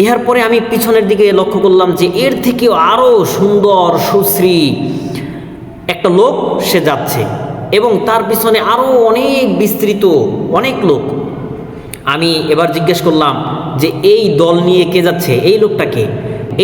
ইহার পরে আমি পিছনের দিকে লক্ষ্য করলাম যে এর থেকেও আরও সুন্দর, সুশ্রী একটা লোক সে যাচ্ছে এবং তার পিছনে আরও অনেক বিস্তৃত অনেক লোক। আমি এবার জিজ্ঞেস করলাম যে এই দল নিয়ে কে যাচ্ছে? এই লোকটাকে।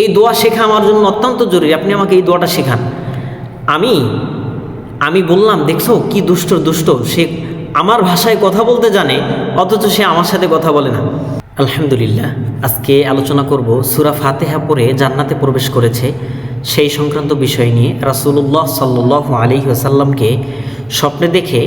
এই দোয়া শেখা আমার জন্য অত্যন্ত জরুরি, আপনি আমাকে এই দোয়াটা শেখান। আমি আমি বললাম, দেখছ কি দুষ্ট দুষ্ট? সে আমার ভাষায় কথা বলতে জানে, অথচ সে আমার সাথে কথা বলে না। আলহামদুলিল্লাহ, আজকে আলোচনা করব সুরা ফাতেহা পরে জান্নাতে প্রবেশ করেছে। সেই সংক্রান্ত বিষয় নিয়ে রাসুল্লাহ সাল্লাহ আলী আসাল্লামকে স্বপ্নে দেখে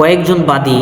কয়েকজন বাদী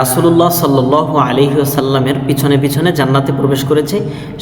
রাসুল্লাহ সাল্লাহ আলিহাসাল্লামের পিছনে পিছনে জান্নাতে প্রবেশ করেছে।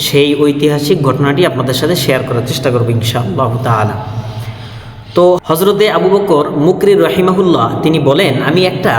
সেই ঐতিহাসিক ঘটনাটি আপনাদের সাথে শেয়ার করার চেষ্টা করব ইনশাআল্লাহ তালা তো হজরতে আবু বকর মুকরি রহিমাহুল্লাহ, তিনি বলেন, আমি একটা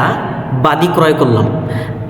বাদি ক্রয় করলাম।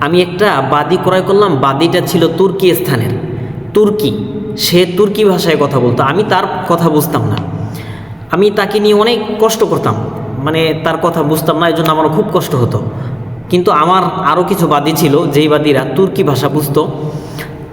আমি একটা বাদি ক্রয় করলাম, বাদিটা ছিল তুর্কি স্থানের। তুর্কি, সে তুর্কি ভাষায় কথা বলতো। আমি তার কথা বুঝতাম না। আমি তাকে নিয়ে অনেক কষ্ট করতাম। মানে তার কথা বুঝতাম না এই জন্য আমার খুব কষ্ট হতো। কিন্তু আমার আরও কিছু বাদী ছিল, যেই বাদীরা তুর্কি ভাষা বুঝত।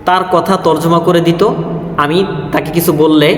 তার কথা তর্জমা করে দিত। আমি তাকে কিছু বললে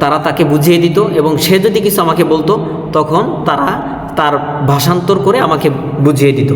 তারা তাকে বুঝিয়ে দিত এবং সে যদি কিছু আমাকে বলতো, তখন তারা তার ভাষান্তর করে আমাকে বুঝিয়ে দিত।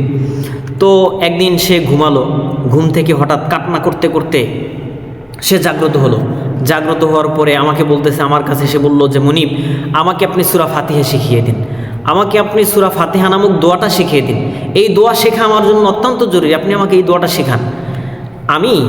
তো একদিন সে ঘুমালো। ঘুম থেকে হঠাৎ কাটনা করতে করতে সে জাগ্রত হলো। জাগ্রত হওয়ার পরে আমাকে বলতেছে, আমার কাছে সে বলল যে, মনিব, আমাকে আপনি সুরা ফাতিহা শিখিয়ে দিন। আমাকে আপনি সুরা ফাতিহা নামক দোয়াটা শিখিয়ে দিন। এই দোয়া শেখা আমার জন্য অত্যন্ত জরুরি। আপনি আমাকে এই দোয়াটা শেখান। আমি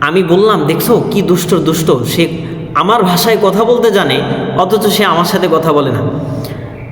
আমি বললাম, দেখছ, কি দুষ্ট দুষ্ট। সে আমার ভাষায় কথা বলতে জানে, অথচ সে আমার সাথে কথা বলে না।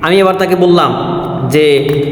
আমি এবার তাকে বললাম যে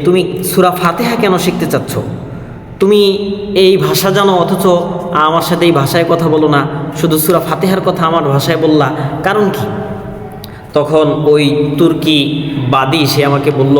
তুমি সুরা ফাতেহা কেন শিখতে চাচ্ছ? তুমি এই ভাষা জানো, অথচ আমার সাথে এই ভাষায় কথা বলো না। শুধু সুরা ফাতেহার কথা আমার ভাষায় বললা, কারণ কি? তখন ওই তুর্কি বাদী সে আমাকে বলল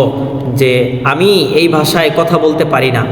যে, আমি এই ভাষায় কথা বলতে পারি না।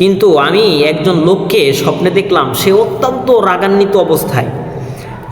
কিন্তু আমি একজন লোককে স্বপ্নে দেখলাম, সে অত্যন্ত রাগান্বিত অবস্থায়।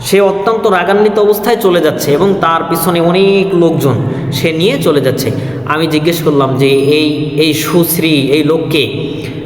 সে অত্যন্ত রাগান্বিত অবস্থায় চলে যাচ্ছে এবং তার পিছনে অনেক লোকজন সে নিয়ে চলে যাচ্ছে। আমি জিজ্ঞেস করলাম যে, এই এই সুশ্রী, এই লোককে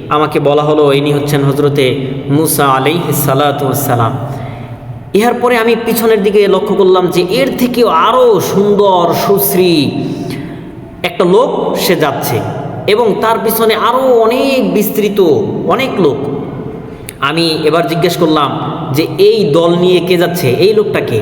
আমাকে বলা হলো ইনি হচ্ছেন হজরতে মুসা আলাই সালাতাম ইহার পরে আমি পিছনের দিকে লক্ষ্য করলাম যে, এর থেকেও আরও সুন্দর, সুশ্রী একটা লোক সে যাচ্ছে এবং তার পিছনে আরও অনেক বিস্তৃত, অনেক লোক। আমি এবার জিজ্ঞেস করলাম যে এই দল নিয়ে কে যাচ্ছে, এই লোকটাকে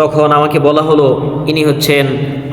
তখন আমাকে বলা হলো, ইনি হচ্ছেন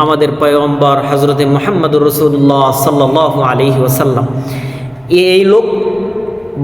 আমাদের পয়গম্বর হজরতে মোহাম্মদুর রসুল্লাহ সাল্লাহ আলি ওসাল্লাম এই লোক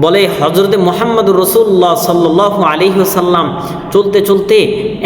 বলে হজরতে মোহাম্মদুর রসুল্লাহ সাল্লাহ আলি ওসাল্লাম চলতে চলতে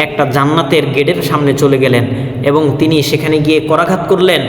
একটা জান্নাতের গেটের সামনে চলে গেলেন এবং তিনি সেখানে গিয়ে করাঘাত করলেন।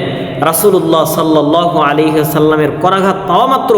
রাসুল্লাহ সাল্লাহ আলী সাল্লামের করাঘাত পাওয়া মাত্র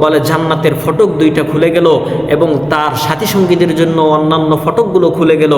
বলে জান্নাতের ফটক দুইটা খুলে গেল এবং তার সাথী সঙ্গীদের জন্য অন্যান্য ফটকগুলো খুলে গেল।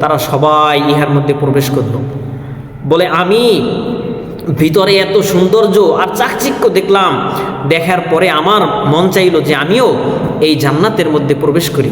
তারা সবাই ইহার মধ্যে প্রবেশ করল। বলে, আমি ভিতরে এত সৌন্দর্য আর চাকচিক্য দেখলাম। দেখার পরে আমার মন চাইল যে আমিও এই জান্নাতের মধ্যে প্রবেশ করি।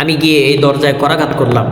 আমি গিয়ে এই দরজায় করাঘাত করলাম।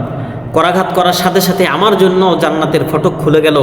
করাঘাত করার সাথে সাথে আমার জন্য জান্নাতের ফটক খুলে গেল।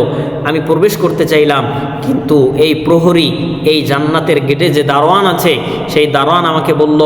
আমি প্রবেশ করতে চাইলাম, কিন্তু এই প্রহরী, এই জান্নাতের গেটে যে দারোয়ান আছে, সেই দারোয়ান আমাকে বলল,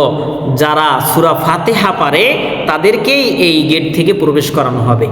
যারা সুরা ফাতেহা পারে, তাদেরকেই এই গেট থেকে প্রবেশ করানো হবে।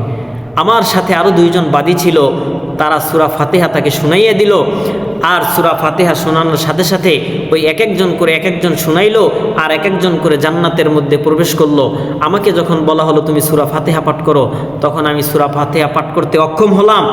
আমার সাথে আরও দুইজন বাদী ছিল তারা সুরা ফাতেহা তাকে শুনাইয়া দিল। আর সুরা ফাতেহা শোনানোর সাথে সাথে ওই এক একজন করে এক একজন শুনাইলো, আর এক একজন করে জান্নাতের মধ্যে প্রবেশ করল। আমাকে যখন বলা হলো, তুমি সুরা ফাতেহা পাঠ করো তখন আমি সুরা ফাতেহা পাঠ করতে অক্ষম হলাম।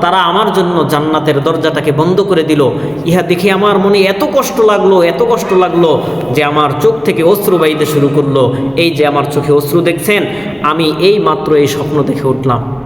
তারা আমার জন্য জান্নাতের দরজাটাকে বন্ধ করে দিল। ইহা দেখে আমার মনে এত কষ্ট লাগল, এত কষ্ট লাগল যে আমার চোখ থেকে অশ্রু বাইতে শুরু করল। এই যে আমার চোখে অশ্রু দেখছেন, আমি এই মাত্র এই স্বপ্ন দেখে উঠলাম।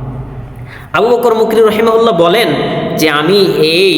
আবু বকর মুকরি রহিমাউল্লাহ বলেন যে আমি এই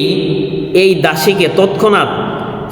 এই দাসীকে তৎক্ষণাৎ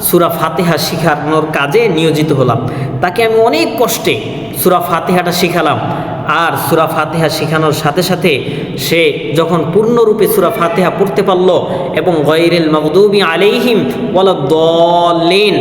সুরা ফাতেহা শিখানোর কাজে নিয়োজিত হলাম। তাকে আমি অনেক কষ্টে সুরা ফাতেহাটা শিখালাম। আর সুরা ফাতেহা শেখানোর সাথে সাথে সে যখন পূর্ণরূপে সুরা ফাতেহা পড়তে পারল এবং গৈরেল আলাইহিম বল দলেন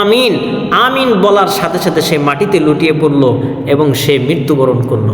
আমিন আমিন বলার সাথে সাথে সে মাটিতে লুটিয়ে পড়ল এবং সে মৃত্যুবরণ করল।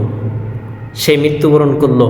সে মৃত্যুবরণ করল।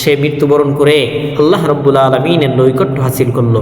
সে মৃত্যুবরণ করে আল্লাহ রব্বুল আলমিনের নৈকট্য হাসিল করল।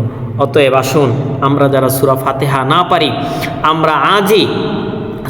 অতএব আসুন, আমরা যারা সুরা ফাতেহা না পারি, আমরা আজই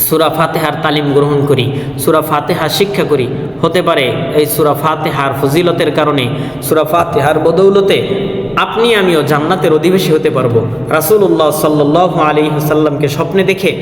সুরা ফাতেহার তালিম গ্রহণ করি, সুরা ফাতেহা শিক্ষা করি। হতে পারে এই সুরা ফাতেহার ফজিলতের কারণে, সুরা ফাতেহার বদৌলতে আপনি, আমিও জান্নাতের অধিবেশী হতে পারব। রাসুল্লাহ সাল্লাহ আলী সাল্লামকে স্বপ্নে দেখে,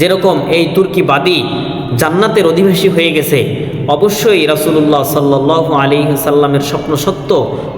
যেরকম এই তুর্কি বাদী জান্নাতের অধিবাসী হয়ে গেছে অবশ্যই রাসুলুল্লাহ সাল্লাহ আলী সাল্লামের স্বপ্ন সত্য,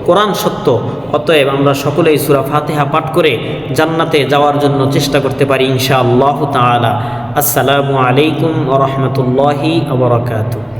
কোরআন সত্য। অতএব আমরা সকলেই সুরা ফাতেহা পাঠ করে জান্নাতে যাওয়ার জন্য চেষ্টা করতে পারি ইনশা আল্লাহ তালা আসসালামু আলাইকুম রহমতুল্লাহি আবরকাত